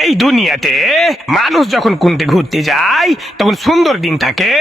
এই দুনিয়াতে মানুষ যখন কুন্তে ঘুরতে যায়, তখন সুন্দর দিন থাকে,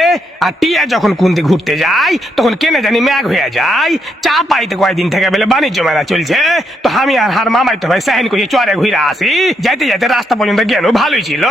আর টিয়া যখন কুন্তে ঘুরতে যায়, তখন কেনে জানি ম্যাগ হয়ে যায়। চা পাইতে কয়দিন থেকে বেলে বাণিজ্য মেলা চলছে, তো আমি আর হার মামাই তো ভাই সাইন করে চরে ঘুরে আসি। যাইতে যাইতে রাস্তা পর্যন্ত গেল, ভালোই ছিল।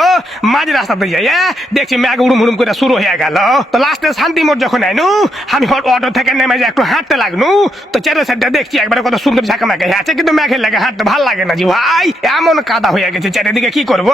মাঝ রাস্তাতে যাই দেখছি ম্যাগ উড়ুম উড়ুম করে শুরু হয়ে গেল। তো লাস্টে শান্তি মোড় যখন আইনু, আমি অটো থেকে নেমে যে একটু হাঁটতে লাগনু, তো চেরে সাইডটা দেখছি একবারে কত সুন্দর ঝাঁকা ম্যাকে আছে, কিন্তু ম্যাঘের লাগে হাঁটতে ভালো লাগে না জি ভাই। এমন কাদা হয়ে গেছে, চারিদিকে কি করব?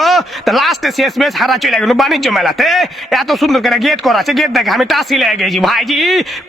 তো লাস্টে শেষ বেশ হারা চলে গেল বাণিজ্য মেলাতে। এত সুন্দর করে গেট করা আছে গেট দেখে আমি টাসি লেগে গেছি। ভাইজি,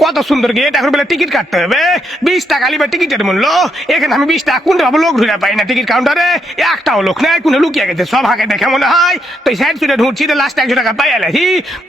কত সুন্দর গেট এখন বলে টিকিট কাটতে হবে। বিশ টাকা লিবে টিকিটের মূল্য। এখানে আমি বিশ টাকা কোনটা লোক ঢুকে পাই না টিকিট কাউন্টারে একটাও লোক নেই, কোনো লুকিয়ে গেছে? সব হাঁকে দেখে মনে হয়। তো সাইড সুটে ঢুকছি, তো লাস্টে একশো টাকা পাই এলাহি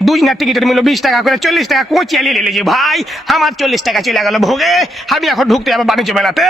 দুই না টিকিটের মূল্য বিশ টাকা করে চল্লিশ টাকা কোচিয়ে নিয়ে নিলেছি ভাই, আমার চল্লিশ টাকা চলে গেল ভোগে। আমি এখন ঢুকতে যাব বাণিজ্য মেলাতে।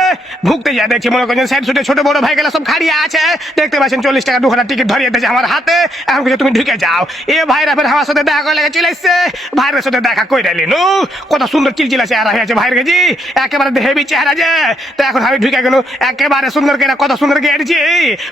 ঢুকতে যা দেখছি মনে করছেন সাইড সুটে ছোট বড় ভাই গেলে সব খাড়িয়ে আছে। দেখতে পাচ্ছেন চল্লিশ টাকা দুখানা টিকিট ধরিয়ে দিয়েছে আমার হাতে। এখন কিছু তুমি ঢুকে যাও। এ ভাইরা ফের আমার সাথে দেখা করে লেগে চলে এসছে। ভাইয়ের সাথে দেখা কই রাইলি নু। কত সুন্দর চিলচিলা চেহারা হয়েছে ভাইয়ের গেছি একেবারে হেভি চেহারা যে। তো এখন আমি ঢুকে গেল। একেবারে সুন্দর করে কত সুন্দর গেট জি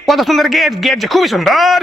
কত সুন্দর গেট গেট যে খুবই সুন্দর।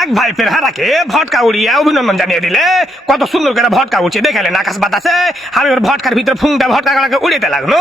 এক ভাই ফের হারাকে ভটকা উড়িয়ে অভিনন্দন জানিয়ে দিলে। কত সুন্দর করে ভটকা উঠছে দেখালেন আকাশ বাতাসে। আমি ওর ভটকার ভিতরে ফুংটা ভটকা গুলাকে উড়িতে লাগল।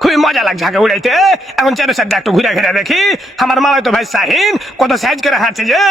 খুবই মজা লাগছে আগে উড়াইতে। এখন চারো সাইড একটু ঘুরে ঘুরে দেখি। আমার মামাই তো ভাই শাহিন, কত সাইজ করে হাঁটছে যে?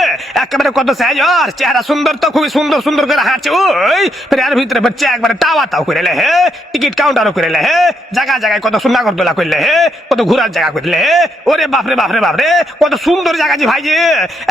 একেবারে কত সাইজ? আর চেহারা সুন্দর তো, খুবই সুন্দর সুন্দর করে হাঁটছে। ওই ফের ভিতরে বাচ্চা একবারে টাওয়া তাও করে হে? টিকিট কাউন্টারও করে হে? জায়গা জায়গায় কত সুন্দর করদোলা করলে হে? কত ঘোরার জায়গা করলে হে? ওরে বাপরে বাপরে বাপরে, কত সুন্দর জায়গা যে ভাই যে।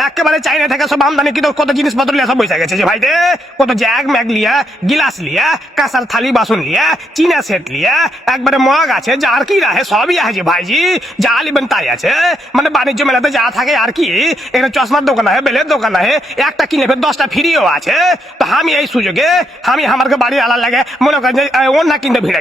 একেবারে চাইনা থেকে সব আমদানি কিন্তু কত জিনিসপত্র লিয়া, সব বসে গেছে যে ভাই রে কত জ্যাগ, ম্যাগ লিয়া, গিলাস লিয়া, কাঁসার থালি, বাসন লিয়া, চিনা সেট লিয়া, একবারে মগ আছে যার কি রাহে সবই আছে ভাইজি যা লিবেন তাই আছে। মানে বাণিজ্য মেলাতে যা থাকে আর কি। এখানে চশমার দোকান আছে, বেলের দোকান আছে, একটা কিনে ফের দশটা ফ্রিও আছে। তো আমি এই সুযোগে, আমি আমাকে বাড়ি আলার লাগে, মনে করেন যে ওনা কিনতে ভিড়ে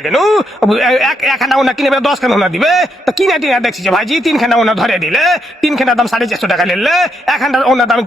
এক, একখানা ওনা কিনে ফের দশ খানা ওনা দিবে। তো কিনে টিনে দেখছি যে ভাইজি, তিনখানা ওনা ধরে দিলে তিনখানার দাম সাড়ে চারশো টাকা নিলে একখানার ওনার দাম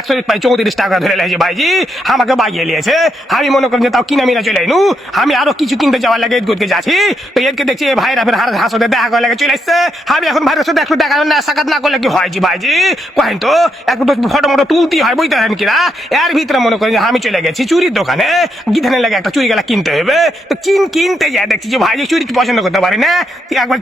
একশো চৌত্রিশ টাকা ধরে লেগেছে ভাইজি, আমাকে বাগিয়ে নিয়েছে। আমি মনে করেন যে তাও কিনা মিনা চলে আইনু। আমি আরও কিছু কিনতে যাওয়ার লাগে করতে যাচ্ছি। তো এরকে দেখছি এ ভাইরা ফের হাসতে দেখা করে লাগে চলে আসছে আমি এখন ভাইয়ের সাথে একটু দেখা না সাকাত না করলে কি হয় জি ভাইজি? কহেন তো। একটু তো ফটো মটো তুলতেই হয়, বুঝতে পারেন কিনা? এর ভিতরে মনে করেন আমি চলে গেছি চুরির দোকানে গিধানে লাগে একটা চুরি গেলা কিনতে হবে। তো কিন কিনতে যায়, দেখছি যে ভাই চুরি পছন্দ করতে পারি না। তুই একবার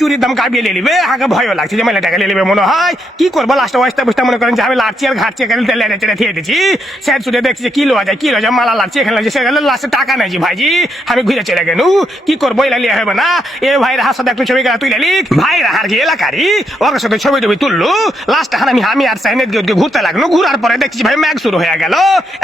চুরির দাম কাবিয়ে নিয়ে নিবে আগে ভয়ও লাগছে যে মেলা টাকা নিয়ে মনে হয়। কি করব, লাস্টে ওয়াইস্তা বুঝতে মনে করেন যে আমি লাড়ছি আর ঘাটছি, এখানে তেলে চেড়ে খেয়ে দিচ্ছি স্যার চুরে দেখছি যে কি লোয়া যায়, কি লোয়া যায়, মালা লাগছে এখানে লাগছে সেখানে লাস্টে টাকা নেই ভাইজি, আমি ঘুরে চলে গেলু। কি করব, এলা লিয়া হবে না। এ ভাই ভাইরা হাসাতে একটু ছবি গেলা তুই লালি ভাইরা হার গিয়ে এলাকারি ওর সাথে ছবি টবি তুললু। লাস্টে হার আমি আমি আর সাইনেট গিয়ে ঘুরতে লাগল, ঘুরার পরে দেখছি ভাই ম্যাগ শুরু হয়ে গেল।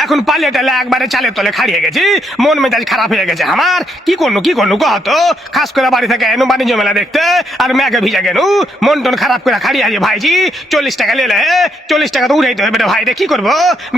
এখন পালিয়ে টালে একবারে তলে খাড়িয়ে গেছি, মন মেজাজ খারাপ হয়ে গেছে আমার। কি কি কত খাস করে বাড়ি থেকে এনু বাণিজ্য মেলা দেখতে, আর ম্যাগে ভিজা মন টন খারাপ করে আছে ভাইজি, চল্লিশ টাকা লেলে চল্লিশ টাকা তো উঠাইতে হবে ভাই রে, কি করব?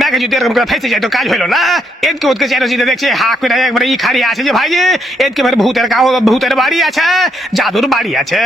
ম্যাগে যদি এরকম করে ফেসে যায় তো কাজ হলো না। এদকে ওদকে চেরো জিতে দেখছি হা করে একবারে ই আছে যে ভাই এদকে এবার ভূতের গাও ভূতের বাড়ি আছে, জাদুর বাড়ি আছে।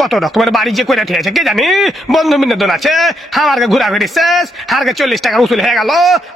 কত রকমের বাড়ি যে করে ঠিয়েছে, কে জানি? বন্ধু বিনোদন আছে। আমারকে ঘোরাঘুরি শেষ। হারকে চল্লিশ টাকা উসুল হয়ে গেল।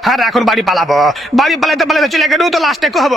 হার এখন বাড়ি পালাবো। বাড়ি পালাতে পালাতে চলে গেল তো লাস্টে হব?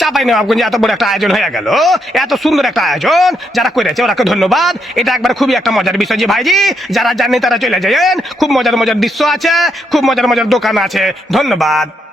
চাপাই নবাবগঞ্জে এত বড় একটা আয়োজন হয়ে গেল। এত সুন্দর একটা আয়োজন যারা করেছে ওরাকে ধন্যবাদ। এটা একবার খুবই একটা মজার বিষয় যে ভাইজি, যারা জানেন তারা চলে যাবেন খুব মজার মজার দৃশ্য আছে, খুব মজার মজার দোকান আছে। ধন্যবাদ।